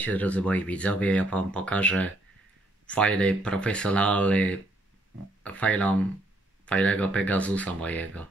Cześć drodzy moi widzowie, ja wam pokażę fajny, profesjonalny, fajną, fajnego Pegasusa mojego.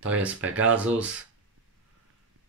To jest Pegasus,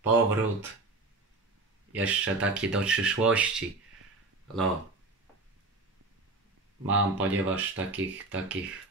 powrót, jeszcze taki do przyszłości. No, mam, ponieważ takich, takich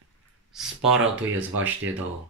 sporo tu jest właśnie do,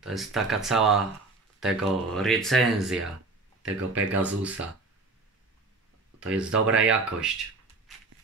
to jest taka cała tego recenzja tego Pegasusa. To jest dobra jakość.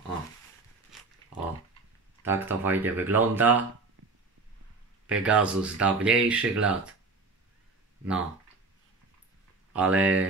O. O. Tak to fajnie wygląda. Pegasus z dawniejszych lat. No. Ale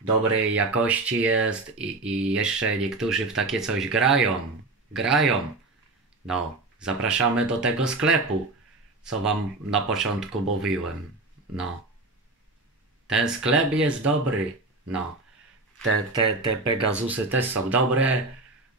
dobrej jakości jest i, i jeszcze niektórzy w takie coś grają. Grają. No. Zapraszamy do tego sklepu, co wam na początku mówiłem. No. Ten sklep jest dobry. No te, te, te Pegasusy też są dobre,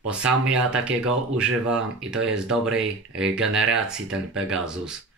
bo sam ja takiego używam i to jest dobrej y, generacji ten Pegasus.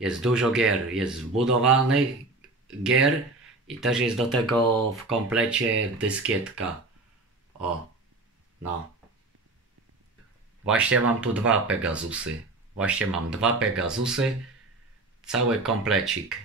Jest dużo gier, jest zbudowanych gier i też jest do tego w komplecie dyskietka. O, no. Właśnie mam tu dwa Pegasusy. Właśnie mam dwa Pegasusy. Cały komplecik.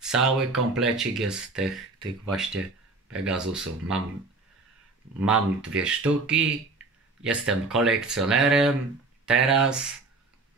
Cały komplecik jest tych, tych właśnie Pegasusów. Mam Mam dwie sztuki, jestem kolekcjonerem teraz.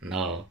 No,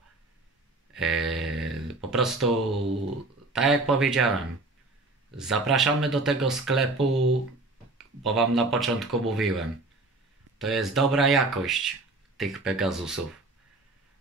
yy, po prostu, tak jak powiedziałem, zapraszamy do tego sklepu, bo Wam na początku mówiłem. To jest dobra jakość tych Pegasusów.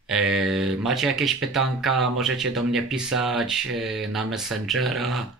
Yy, macie jakieś pytanka, możecie do mnie pisać yy, na Messengera.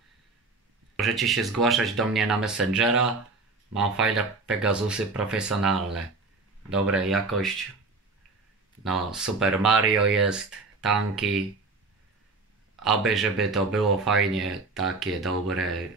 Możecie się zgłaszać do mnie na Messengera. Mam fajne Pegasusy profesjonalne. Dobra jakość. No, Super Mario jest, tanki. Aby żeby to było fajnie, takie dobre.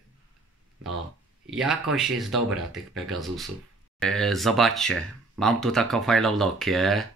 No, jakość jest dobra tych Pegasusów. E, zobaczcie, mam tu taką fajną Nokię.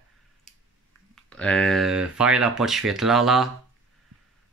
E, fajna podświetlala.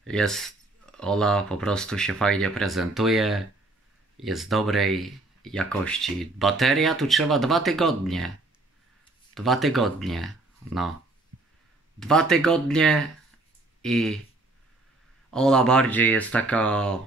Jest, ona po prostu się fajnie prezentuje. Jest dobrej jakości. Bateria tu trzeba dwa tygodnie. Dwa tygodnie. No. Dwa tygodnie i ona bardziej jest taka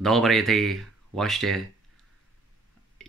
dobrej tej właśnie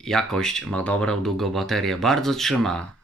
jakość ma dobrą długą baterię. Bardzo trzyma.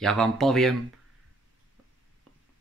Ja wam powiem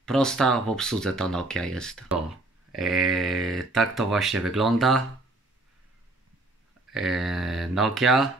prosta w obsłudze ta Nokia jest. O, yy, tak to właśnie wygląda. Yy, Nokia.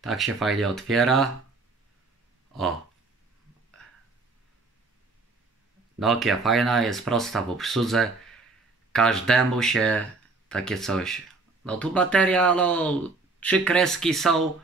Tak się fajnie otwiera. O. Nokia fajna, jest prosta w obsłudze. Każdemu się takie coś. No tu bateria, no trzy kreski są,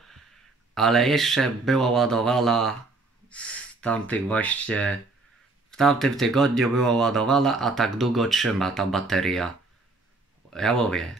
ale jeszcze była ładowana z tamtych właśnie w tamtym tygodniu była ładowana, a tak długo trzyma ta bateria. Ja mówię,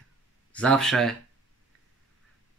zawsze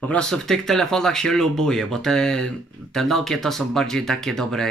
po prostu w tych telefonach się lubuje, bo te, te Nokie to są bardziej takie dobre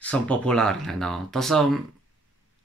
są popularne, no. To są,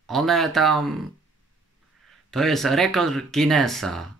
one tam, to jest rekord Guinnessa.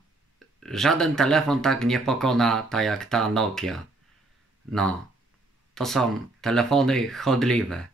Żaden telefon tak nie pokona, tak jak ta Nokia. No. To są telefony chodliwe.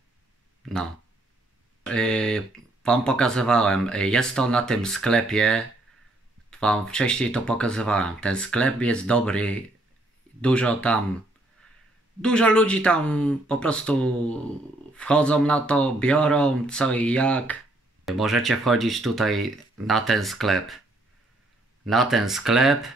No. Yy, wam pokazywałem. Jest to na tym sklepie Wam wcześniej to pokazywałem. Ten sklep jest dobry. Dużo tam, dużo ludzi tam po prostu wchodzą na to, biorą co i jak. Możecie wchodzić tutaj na ten sklep. Na ten sklep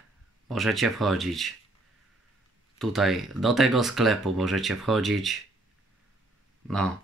możecie wchodzić. Tutaj do tego sklepu możecie wchodzić. No.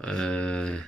Yy.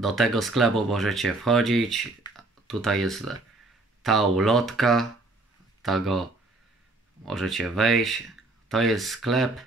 Do tego sklepu możecie wchodzić. Tutaj jest ta ulotka. Tego możecie wejść. To jest sklep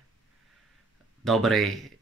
dobrej,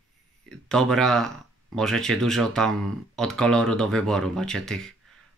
dobra. Możecie dużo tam od koloru do wyboru. Macie tych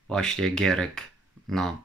właśnie gierek. No.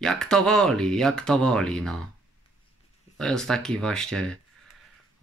Jak to woli, jak to woli, no. To jest taki właśnie,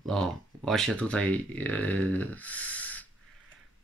no, właśnie tutaj yy,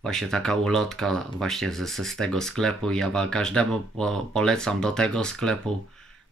Właśnie taka ulotka właśnie z, z tego sklepu. Ja wam każdemu po, polecam do tego sklepu.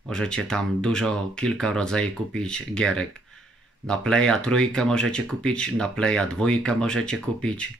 Możecie tam dużo, kilka rodzajów kupić gierek. Na Playa trójkę możecie kupić, na Playa dwójkę możecie kupić.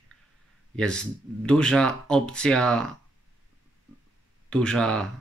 Jest duża opcja, duża,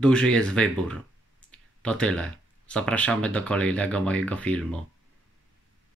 duży jest wybór. To tyle. Zapraszamy do kolejnego mojego filmu.